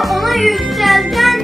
ona yükselten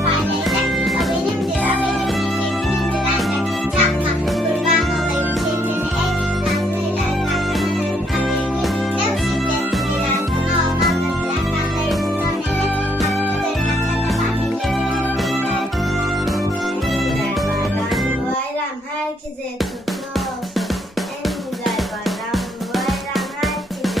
herkese kutlu olsun. En güzel bayram bayram herkese.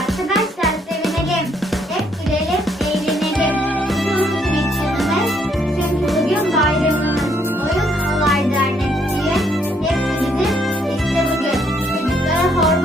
Arkadaşlar sevinelim. Hep gülelim, eğlenelim. Çünkü biçimimiz, çünkü bugün bayramımız. Oyun Halay Dernekçiği. Hepsi bizim işte bugün. Çocuklara hor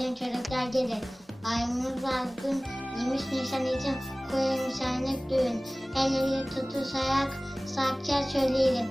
Gelin çocuklar gelin. Bayramımız bugün 23 Nisan için koyun şenlik düğün. El ele tutuşarak sakça söyleyelim.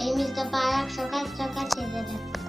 Elimizde bayrak sokak sokak gezelim.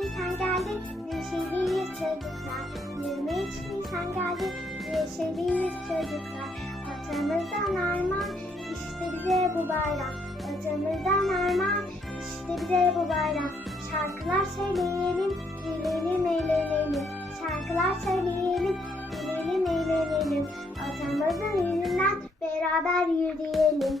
Nisan geldi, neşeliyiz çocuklar. 23 Nisan geldi, neşeliyiz çocuklar. Atamızdan armağan, işte bize bu bayram. Atamızdan armağan, işte bize bu bayram. Şarkılar söyleyelim, gülelim, eğlenelim. Şarkılar söyleyelim, gülelim, eğlenelim. Atamızın izinden beraber yürüyelim.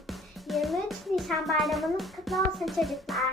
23 Nisan bayramınız kutlu olsun çocuklar.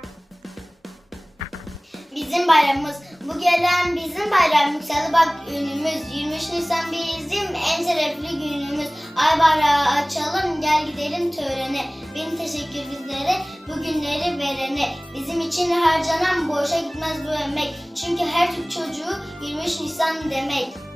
Bizim bayramımız. Bu gelen bizim bayramımız. Salı bak günümüz. 23 Nisan bizim en şerefli günümüz. Ay bayrağı açalım gel gidelim törene. Bin teşekkür bizlere bu günleri verene. Bizim için harcanan boşa gitmez bu emek. Çünkü her Türk çocuğu 23 Nisan demek.